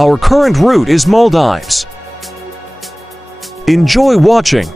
Our current route is Maldives. Enjoy watching.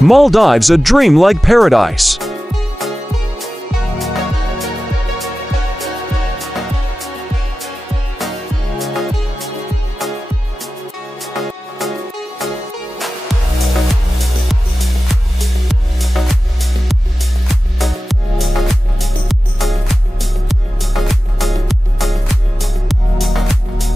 Maldives a dream like paradise.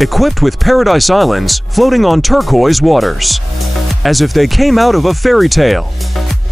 Equipped with paradise islands floating on turquoise waters, as if they came out of a fairy tale.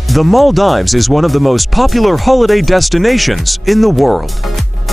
The Maldives is one of the most popular holiday destinations in the world.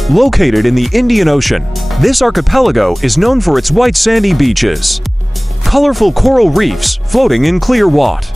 Located in the Indian Ocean, this archipelago is known for its white sandy beaches, colorful coral reefs floating in clear water,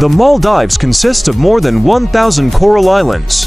The Maldives consists of more than 1,000 coral islands,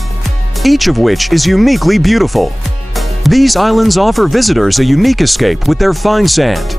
each of which is uniquely beautiful. These islands offer visitors a unique escape with their fine sand,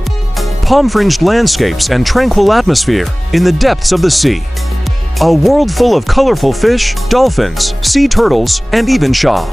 palm-fringed landscapes and tranquil atmosphere in the depths of the sea. A world full of colorful fish, dolphins, sea turtles, and even sha.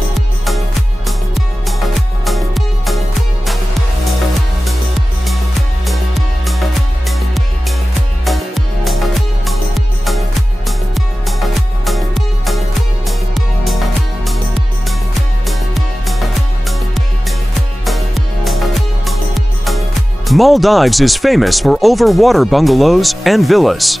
Maldives is famous for overwater bungalows and villas.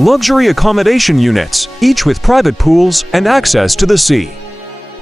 Luxury accommodation units, each with private pools and access to the sea,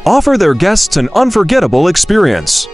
offer their guests an unforgettable experience.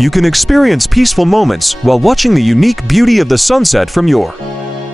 You can experience peaceful moments while watching the unique beauty of the sunset from your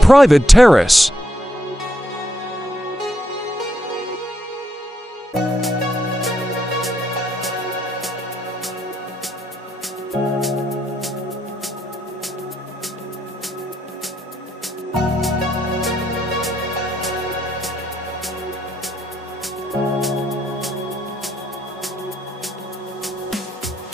private terrace.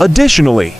Additionally,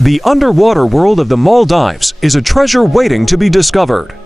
the underwater world of the Maldives is a treasure waiting to be discovered.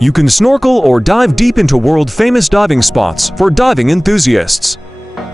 You can snorkel or dive deep into world-famous diving spots for diving enthusiasts.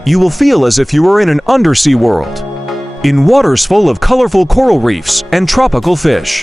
You will feel as if you are in an undersea world, in waters full of colorful coral reefs and tropical fish.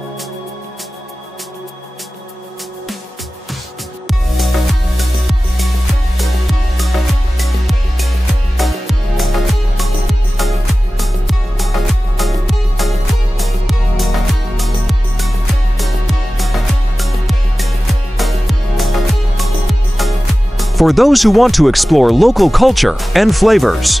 For those who want to explore local culture and flavors.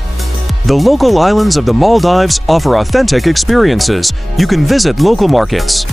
The local islands of the Maldives offer authentic experiences. You can visit local markets,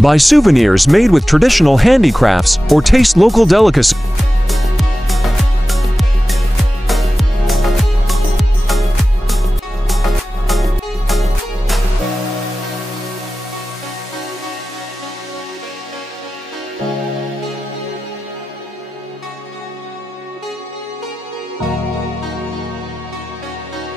buy souvenirs made with traditional handicrafts, or taste local delicacies.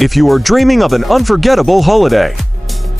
If you are dreaming of an unforgettable holiday,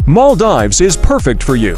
Maldives is perfect for you.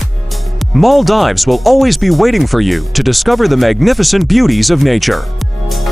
Maldives will always be waiting for you to discover the magnificent beauties of nature.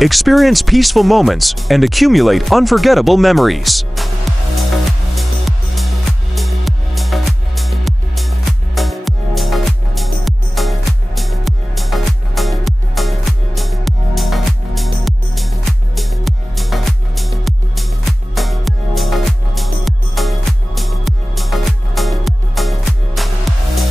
Experience peaceful moments and accumulate unforgettable memories.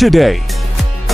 Today,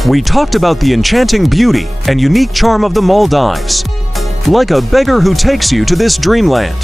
we talked about the enchanting beauty and unique charm of the Maldives. Like a beggar who takes you to this dreamland.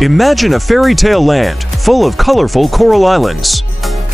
Imagine a fairy tale land full of colorful coral islands.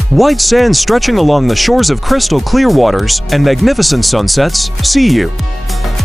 White sands stretching along the shores of crystal clear waters and magnificent sunsets. See you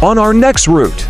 on our next route.